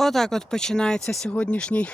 Отак от починається сьогоднішній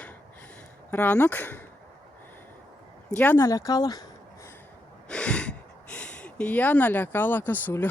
ранок. Я налякала. Я налякала косулю.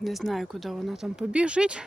Не знаю, куди вона там побіжить.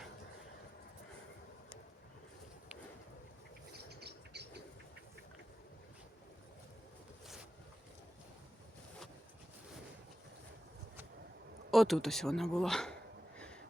Отут ось вона була.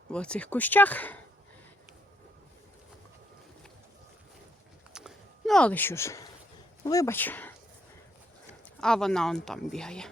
В оцих кущах. Ну, але що ж, вибач. А вона он там бігає.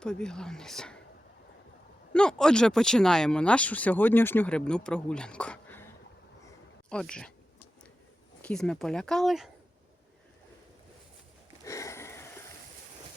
Побігла вниз. Ну, отже, починаємо нашу сьогоднішню грибну прогулянку. Отже, кіз ми полякали.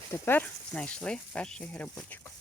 Тепер знайшли перший грибочок.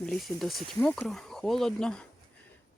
В лісі досить мокро, холодно.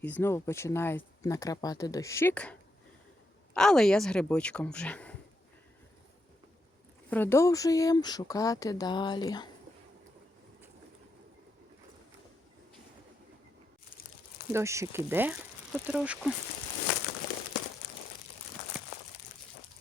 І знову починає накрапати дощик. Але я з грибочком вже. Продовжуємо шукати далі. Дощик іде потрошку.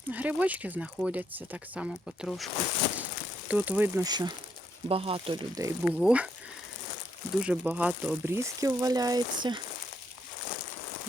Грибочки знаходяться так само потрошку. Тут видно, що багато людей було. Дуже багато обрізків валяється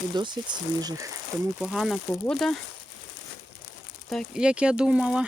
і досить свіжих. Тому погана погода, так як я думала,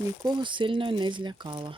нікого сильно не злякала.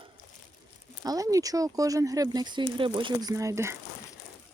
Але нічого, кожен грибник свій грибочок знайде.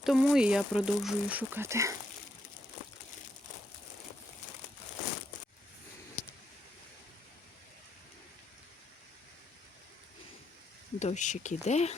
Тому і я продовжую шукати. Дощик іде.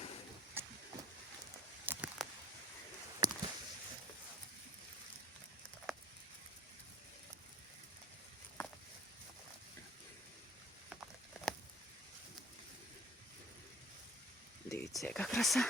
Дивіться, яка краса.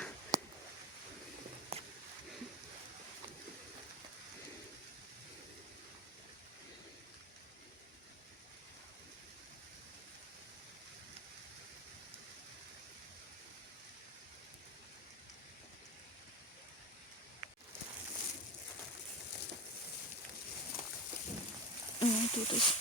О, тут ось.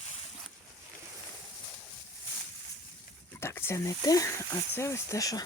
Так, це не те, а це ось те, що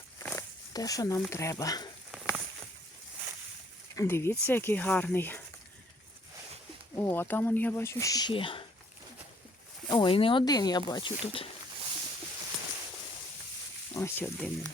те, що нам треба. Дивіться, який гарний. О, там он я бачу ще. Ой, не один я бачу тут. Ось один.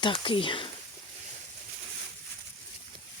Такий.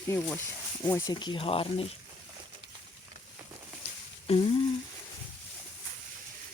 І ось, ось який гарний. М -м -м.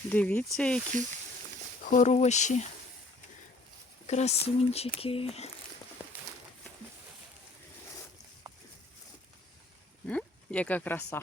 Дивіться, які хороші красунчики. М? Яка краса.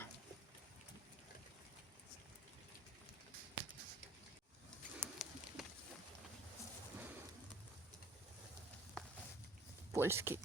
Польський.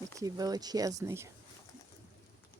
Який величезний.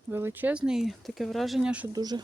Величезний, таке враження, що дуже,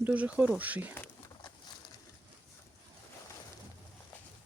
дуже хороший.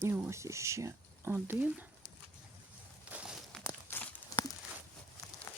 І ось іще один.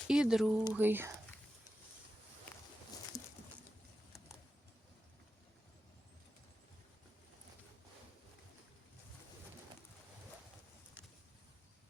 І другий.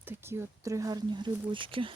Такі от три гарні грибочки.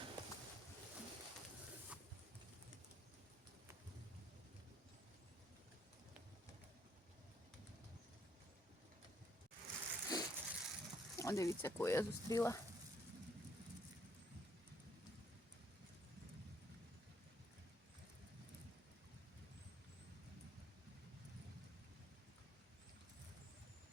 О, дивіться, яку я зустріла.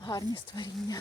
Гарні створіння.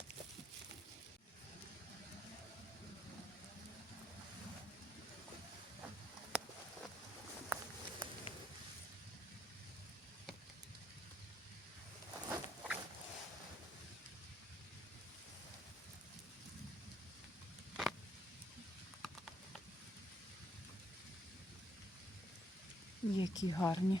Які гарні.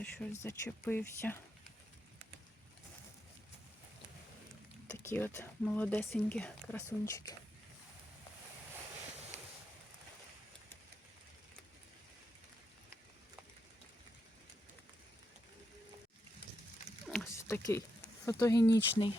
За щось зачепився. Такі от молодесенькі красунчики. Ось такий фотогенічний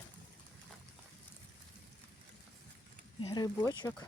грибочок.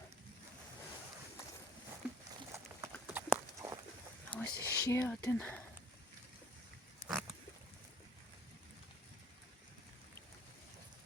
Ось ще один.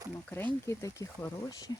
Мокренькі такі хороші.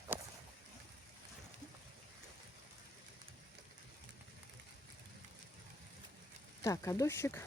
Так, а дощик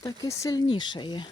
таки сильнішає.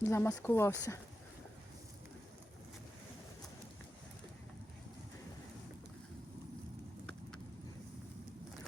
Замаскувався.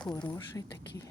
Хороший такий.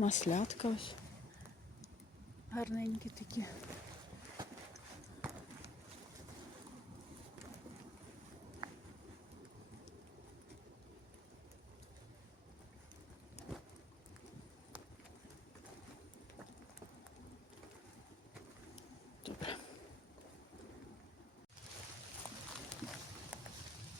Маслятка ось. Гарненькі такі.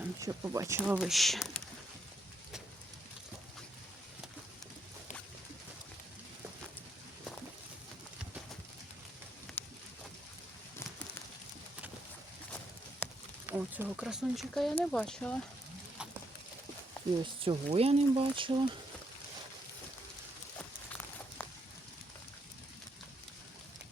Там що побачила вище. О, цього красунчика я не бачила. І ось цього я не бачила.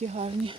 Які гарні.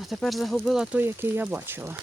А тепер загубила той, який я бачила.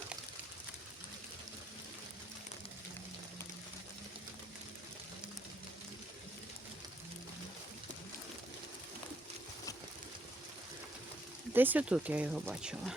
Десь отут я його бачила.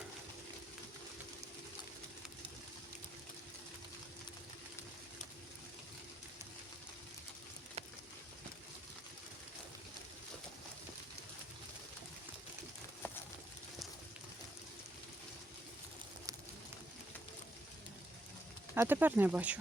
А тепер не бачу.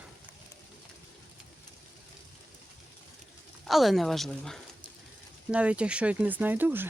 Але не важливо. Навіть якщо їх не знайду вже,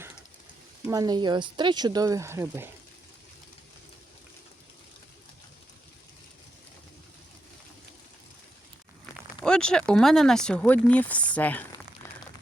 в мене є ось три чудові гриби. Отже, у мене на сьогодні все.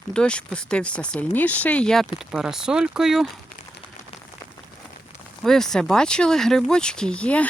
Дощ пустився сильніший, я під парасолькою. Ви все бачили, грибочки є.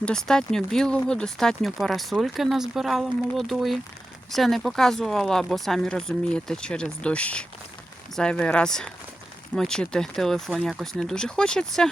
Достатньо білого, достатньо парасольки назбирала молодої. Все не показувала, бо самі розумієте, через дощ зайвий раз мочити телефон якось не дуже хочеться.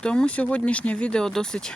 Тому сьогоднішнє відео досить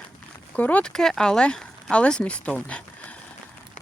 коротке, але, але змістовне.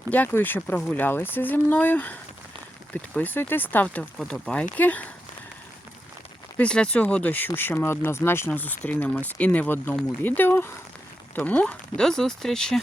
Дякую, що прогулялися зі мною. Підписуйтесь, ставте вподобайки. Після цього дощу ще ми однозначно зустрінемось і не в одному відео. Тому до зустрічі!